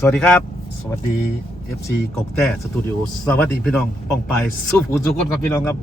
สวัสดีครับ สวัสดี FC กกแต้สตูดิโอสวัสดีพี่น้องป้องไปายสุภูสุคนครับพี่น้องครับ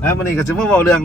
แล้ววันนี้ก็จะมาบอกเรื่อง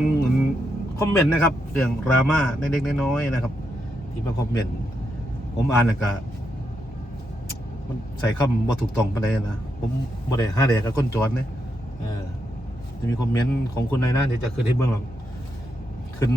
คอมเมนต์นะครับ เรื่องดราม่าเล็กๆน้อยๆนะครับ ที่มาคอมเมนต์ผมอ่านแล้วก็มันใส่คำว่าถูกต้องไปานใดนะผมบ่ได้ห้าแดกกับคนจรเนี่ยเออจะมีคอมเมนต์ของคุณนายนะเดี๋ยวจะขึ้นให้เบื้องหลังขึ้น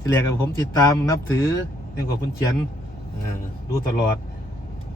ที่แรกกับผมติดตามนับถือเรื่องของคุณเขียนดูตลอด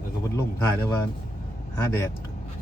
แล้วก็บนลุ่งถ่ายเลยว่าหาแดก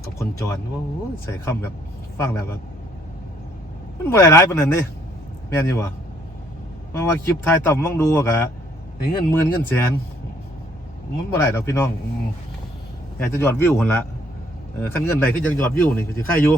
กับคนจรว่าใส่คำแบบฟังแล้วแบบมันบ่ได้ร้ายปานนั้นเด้แม่นอยู่บ่มาว่าคลิปถ่ายต่ำมั่งดูอะกะเงินหมื่นเงินแสนมันบ่ได้ดอกพี่น้องอยากจะยอดวิวคนละขั้นเงินใดก็ยังยอดวิวนี่ก็สิค่ายอยู่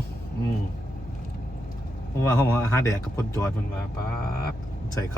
เพราะว่าเขาหาแดกกับคนจรมันมาป๊าดใส่ค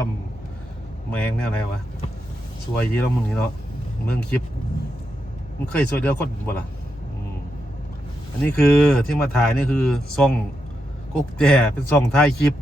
ำแมงเนี่ยอะไรวะสวยยีแล้วมึงนี่เนาะเมืองคลิป มันเคยสวยเดียวคนบ่ล่ะอืมอันนี้คือที่มาถ่ายนี่คือซ่องกุ๊กแต่เป็นซ่องถ่ายคลิป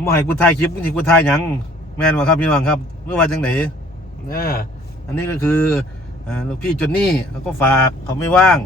ไม่ให้กูถ่ายคลิปนี่กูถ่ายหยังแม่นวะครับพี่น้องครับเมื่อวานจังไหนเนี่ยอันนี้ก็คือลูกพี่จนนี่เขาก็ฝากเขาไม่ว่าง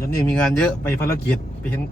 จนนี่มีงานเยอะไปภารกิจไปเห็น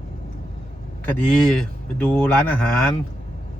คดีไปดูร้านอาหาร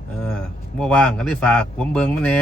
เออเมื่อว่างก็ได้ฝากผมเบิงมาแน่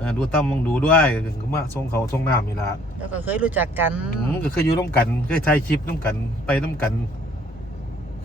ออดูตั้มมองดูด้วยก็มาส่งเขาส่งน้ำนี่ละแล้วก็เคยรู้จักกันอืมก็เคยอยู่น้ำกันเคยถ่ายคลิปน้ำกัน ไปน้ำกัน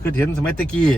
คือเห็นสมัยตะกี้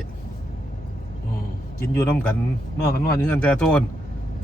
อืมกินอยู่น้ำกันนอนกันนอนอยู่กันแต่โทน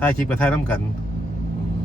ถ่ายคลิปไปถ่ายน้ำกัน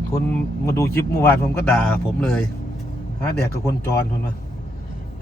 คนมาดูคลิปเมื่อวานผมก็ด่าผมเลยหาแดกกับคนจรคนมา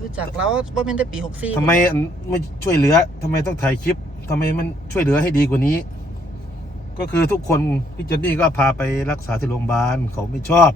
รู้จักแล้วว่าเป็นแต่ปีหกสี่ทำไมอันไม่ช่วยเหลือทำไมต้องถ่ายคลิปทำไมมันช่วยเหลือให้ดีกว่านี้ ก็คือทุกคนพี่เจนนี่ก็พาไปรักษาที่โรงพยาบาลเขาไม่ชอบ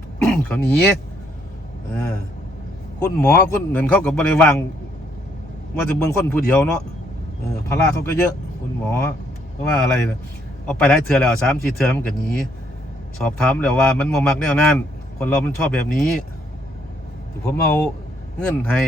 เขาหนีคุณหมอคุณเหมือนเขากับบริวังว่าจะเบิ่งคนผู้เดียวเนาะเออภาระเขาก็เยอะ คุณหมอเพราะว่าอะไรนะเอาไปได้เถื่อแล้วสามสี่เถื่อมันก็หนีสอบถามแล้วว่ามันมามักแนวนั้นคนเรามันชอบแบบนี้ที่ผมเอาเงื่อนให้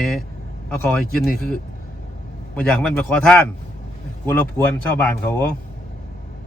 เอาเขาให้กินนี่คือมาอยากมันไปขอท่านกลัวรบกวนชาวบ้านเขา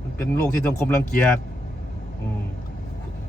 มันเป็นโรคที่สังคมรังเกียจอืม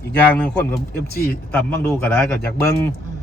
อีกอย่างหนึ่งคนกับเอฟซีต่ำบ้างดูก็ได้ก็อยากเบิ้งอืม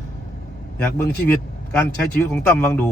อยากเบิ้งชีวิต การใช้ชีวิตของตั้มบ้างดู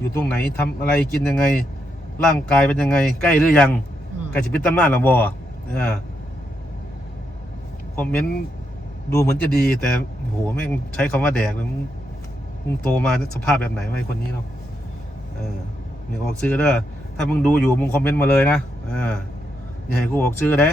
อยู่ตรงไหนทำอะไรกินยังไง ร่างกายเป็นยังไง ใกล้หรือยังอืมใกล้จะเป็นตำนานหรือบ่เออคอมเมนต์ดูเหมือนจะดีแต่โหแม่งใช้คำว่าแดกเลยมึงมึงโตมาสภาพแบบไหนวะไอ้คนนี้เนาะเออนี่ออกซื้อเด้อถ้ามึงดูอยู่มึงคอมเมนต์มาเลยนะเออ อย่าให้กูออกชื่อได้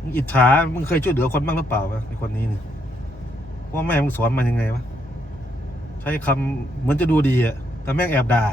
มึงอิจฉามึงเคยช่วยเหลือคนบ้างหรือเปล่าวะไอคนนี้นี่ว่าแม่มึงสอนมันยังไงวะใช้คำเหมือนจะดูดีอะแต่แม่งแอบด่า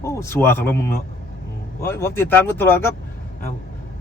โอ้สัวของเรามึงเนาะอืมโอ้ยผมติดตามมาตลอดครับอ่า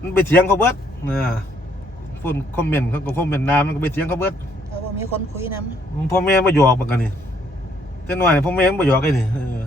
มันไปเถียงเขาเบิดนะคนคอมเมนต์เขาก็คอมเมนต์น้ำมันก็ไปเถียงเขาเบิดแล้วว่ามีคนคุยน้มึงพ่อแม่มาหยอกมันกันนี่แต่หน่อยพ่อแม่มึงมาหยอกไอ้นี่เออ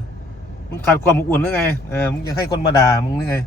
มึงขาดความอบอุ่นหรือไงเออมึงอยากให้คนมาด่ามึงหรือไงเออ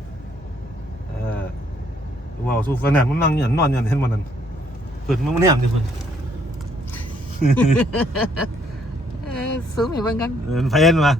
ว้าวสู้ฟันนั่นมันนั่งหยันนอนหยันเห็นมันนั่นเปิดมันมันเนี่ยมันดิเพิ่นำซื้อมีเบิ่งกันเออมันไฟเห็นมา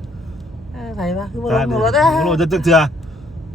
เออไผวะคือบ่ตาลงเดืรอถดอะโลจะจะเถื่อ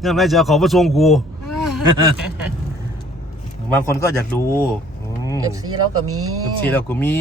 ยังไงจะเอาของมาส่งกู บางคนก็อยากดูอืม เอฟซีเราก็มีเอฟซีเราก็มี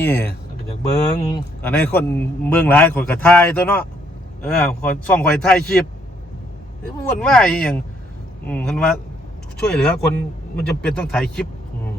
ก็อยากเบิ้งอันนี้คนเบื้องหลายคนกระทายตัวเนาะเออคนซ่องคอยถ่ายคลิปเอ้ยมันวนว่าอหย่างอืมคันว่า ช่วยเหลือคนมันจำเป็นต้องถ่ายคลิป อืม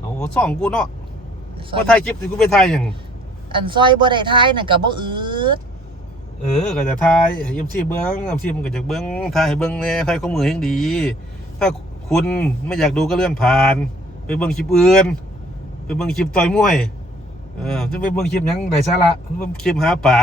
เอาซ่องกูเนาะซอว่ายถ่ายคลิปที่กูไปถ่ายอย่างอันซอยบ่ได้ทายน่ะก็บ่อืดเออก็จะถ่ายเอ็มซีเบิ้งเอ็มซีมันก็จะเบิ้งถ่ายให้เบิ้งเลยถ่ายข้อมือยังดี ถ้าคุณไม่อยากดูก็เลื่อนผ่าน ไปเบิ้งคลิปอื่นไปเบิ้งคลิปต่อยมวย เออจะไปเบิ้งคลิปหยังไร้สาระเบิ้งคลิปหาป่า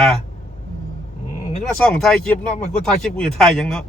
อืมอืมมันว่าซ่องถ่ายคลิปเนาะมันก็ถ่ายคลิปกูจะถ่ายหยังเนาะ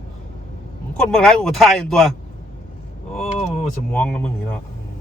คนบางรายกูก็ถ่ายตัวโอ้ สมองนะมึงนี่เนาะอืม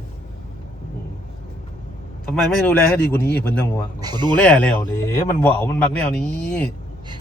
อืมทำไมไม่ดูแลให้ดีกว่านี้เพิ่นจังวะก็ดูแลแล้วเลยมันบ่เอามันมักแนวนี้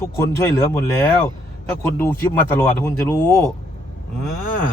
ทุกคนช่วยเหลือหมดแล้ว ถ้าคนดูคลิปมาตลอดคุณจะรู้เออ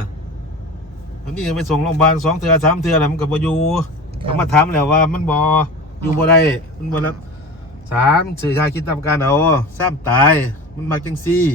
วันนี้ไปส่งโรงพยาบาลสองเทือสามเทือแล้วมันก็บ่อยู่ก็มาถามแล้วว่า มันบ่อยู่บ่ได้มันบ่รับสามสื่อชาคิดตามการเอาซ้ำตาย มันมาจังซี่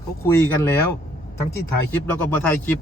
เขาคุยกันแล้ว ทั้งที่ถ่ายคลิปแล้วก็มาถ่ายคลิป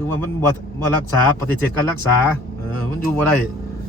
คือว่ามันบ่มารักษาปฏิเสธการรักษา เออ มันอยู่บ่ได้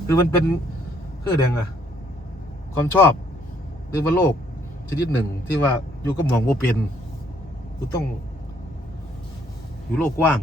คือมันเป็นคือเดงอะความชอบ หรือว่าโลกชนิดหนึ่งที่ว่าอยู่ก็มองว่าเป็นกูต้อง อยู่โลกกว้าง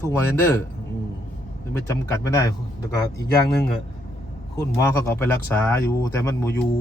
ทุกวันเดอร์ไม่จำกัดไม่ได้แล้วก็อีกอย่างหนึ่งอะคุณหมอเขาก็ไปรักษาอยู่ แต่มันโมอยู่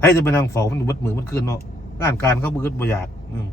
ให้จะไปนั่งเฝ้ามันบิดมือมันคืนเนาะงานการเขาเบิดบ่อยากอืม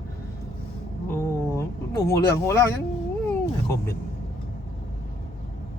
โอ้โมโหเรื่องโหเล่ายังคมเป็น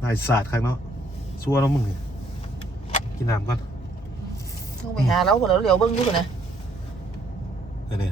นายศาสตร์ใครเนาะซัวเนาะมึงนี่กินน้ำก่อนต้องไปหาแล้วคนเราเหลียวเบิ่งดูพุ่นนะเดี๋ยวนี้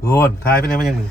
โดนทายไปไหนมาอย่างหนึ่ง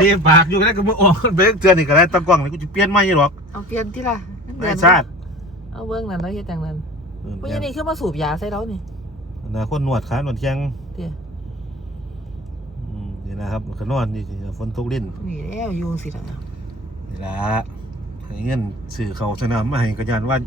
เดีปากอยู่ได้ก็มึงออกเบรกเตือนอีกก็ได้ตั้งกล้องนี่กูจะเปลี่ยนไม่ยี่หรอกเอาเปลี่ยนที่ล่ะนายชาติเอาเบิ่งนั่นแล้วเฮ็ดจังนั้นผู้หญิงนี่คือมาสูบยาใส่เรานี่นะคนนวดขาหนวดแข้งเดี๋ยวอืมนี่นะครับขนอนนี่สิฝนตกลิ้นนี่แล้วอยู่สิล่ะนี่ ละให้เงินสื่อเขาสนามมาให้กระยานว่า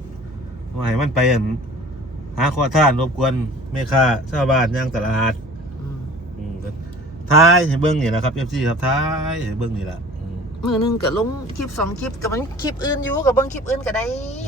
ว่าให้มันไปอั่นหาขอท่านรบกวนแม่ค้าชาวบ้านย่างตลาด อืมอืมก็ท้ายให้เบิ้งนี่แหละครับเอฟซีครับท้ายให้เบิ้งนี่แหละอืมมือหนึงก็ลงคลิปสองคลิปกับมันคลิปอื่นอยู่กับเบิ่งคลิปอื่นก็ได้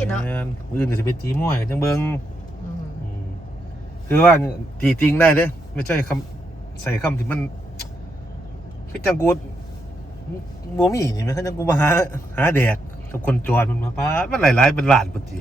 เนาะแม่นมื้ออื่นก็จะไปจีม้อยกันจังเบิ้ง อืมอืมคือว่าตีจริงได้เด้ไม่ใช่คำใส่คำที่มันคือจังกู บัวมีนี่ไหมเขาจังกูมาหาหาแดกกับคนจรมันมาป้าดมันหลายๆเป็นล้านปฏิ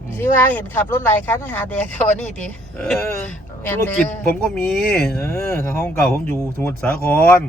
อืมสิว่าเห็นขับรถหลายคันหาแดกเขาวันนี้ติเออแม่นธุเด้รอกิจผมก็มี เออถ้าห้องเก่าผมอยู่สมุทรสาคร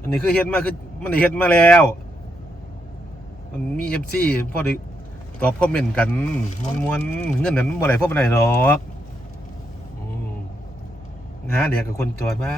อันนี้คือเฮ็ดมาคือมันได้เฮ็ดมาแล้ว มันมีเอฟซีพอได้ตอบคอมเมนต์กันมวนมวนๆเงินนั้นบ่ได้พบไหนหรอกอืมนะเดี๋ยวกับคนจอดบ้า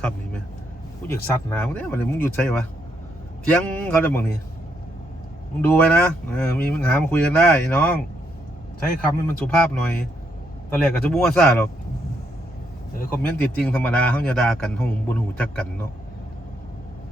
ขับนี่ไหม กูอยากสัตว์หนาวเนี่ยมันเลยมึงหยุดใช่ปะเที่ยงเขาได้บางนี่มึงดูไว้นะเออมีปัญหามาคุยกันได้น้อง ใช้คำให้มันสุภาพหน่อยตอนแรกก็จะมั่วซ่าหรอกเออคอมเมนต์ติดจริงธรรมดาเขาจะด่ากันห้องบนหูจักกันเนาะ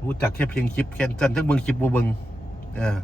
รู้จักแค่เพียงคลิปแค่จันทั้งเบิงคลิปบูเบิงเออ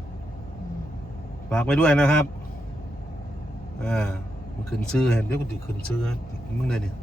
ฝากไว้ด้วยนะครับเอ่ามันขึ้นซื้อเห็นเดี๋ยวกูติขึ้นซื้อมึงเลยเนี่ย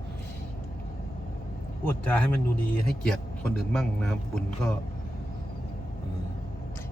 พูดจาให้มันดูดีให้เกียรติ คนอื่นบ้างนะครับบุญก็เออ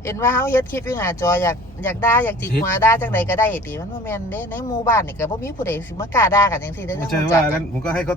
เห็นว่าเฮาเฮ็ดคลิปอยู่หน้าจออยากอยากด่าอยากจิกหัวด่าจังไดก็ได้ติมันบ่แม่นเด้ในหมู่บ้านนี่ก็บ่มีผู้ใดสิมากล้าด่ากันจังซี่เด้ไม่จัใช่งว่ากันผมก็ให้เขา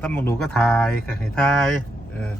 ทำมองดูก็ทายให้ทายเออ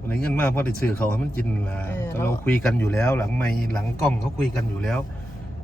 อะไรเงินมากเพราะได้ซื้อเขาให้มันกินละก็เราคุยกันอยู่แล้ว หลังไม่หลังกล้องเขาคุยกันอยู่แล้ว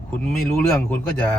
คุณไม่รู้เรื่องคุณก็จะ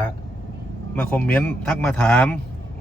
มาคอมเมนต์ทักมาถาม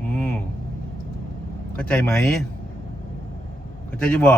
อืมเข้าใจไหม เข้าใจอยี่บ่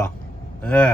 เออ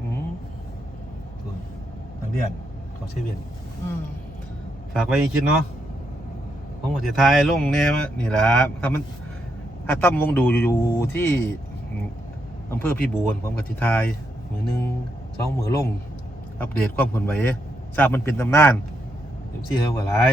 อืมส่วนนักเรียนขอเชฟเวียนอืมฝากไว้คิดเนาะผมก็จะทายลงแน่ว่านี่แหละถ้ามันถ้าตั้มวงดูอยู่ที่อืมอำเภอพี่บูนผมกับทิทายมือหนึ่งสองมือลง อัปเดตความผลไหวทราบมันเป็นตำนานเดี๋ยวซี่เขาก็หลาย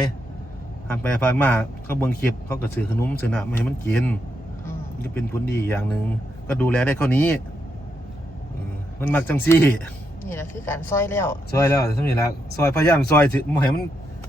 ผ่านไปผ่านมาเขาเบิ่งคลิปเขาก็ซื้อขนมซื้อน้ำมาให้มันกิน อืมมันก็เป็นผลดีอย่างหนึ่งก็ดูแลได้เท่านี้เออมันมักจังซี่นี่แหละคือการซอยแล้วซอยแล้วแต่ทำนี่ละซอยพยายามซอยสิบ่ให้มัน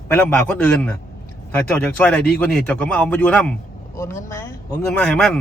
ไปลำบากคนอื่นน่ะ ถ้าเจ้าอยากซอยได้ดีกว่านี้เจ้าก็มาเอามาอยู่นำโอนเงินมาเอาเงินมาให้มัน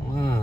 เออ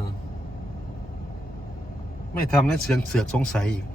ไม่ทำแล้วเสือกเสือกสงสัยอีก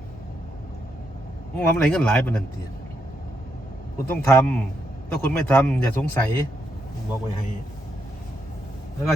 มึงว่ามันอะไรเงินหลายปานนั้นติคุณต้องทำถ้าคุณไม่ทำอย่าสงสัยบอกไว้ให้ แล้วก็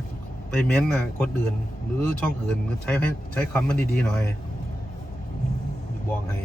ไปเม้นต์นะคนอื่น หรือช่องอื่นใช้ให้ใช้คำมันดีๆหน่อยบอกให้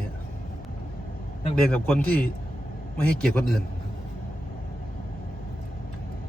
นักเรียนกับคนที่ไม่ให้เกียรติคนอื่น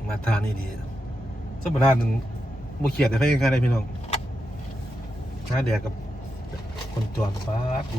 มาทานนี่ดีสมบัติหนึ่งโมเขียดแต่ให้กันได้พี่น้องน้าเดียกับคนจวนฟ้ากู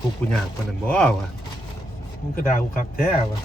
กูกูยากคนนั้นบ่วะมึงก็ด่ากูคักแท้วะ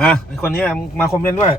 อะไอคนนี้มาคอมเมนต์ด้วย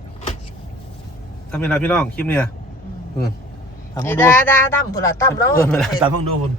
ทำยังไงพี่น้องคลิปเนี่ยอืมทำไอ้มึงดูด่าด่าตั้มพุ่นล่ะตั้มแล้วเออไม่ได้ตามมึงดูคุณ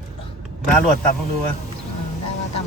ด่าหลวดตามมึงดูวะอืมได้ว่าตั้ม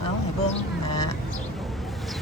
เอาให้เบิ่งนะ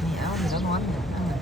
นี่เอานี่แล้วนอนเนี่ยอืม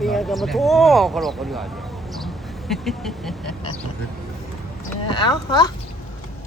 เมียก็มาโทษก็หลอกกันอยู่เออเอาเหรอ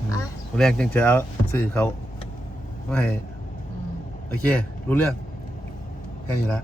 อืมคนแรกจึงจะเอาสื่อเขาไม่ให้ อืม โอเค รู้เรื่อง แค่นี้ละ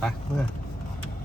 ไปเมื่อ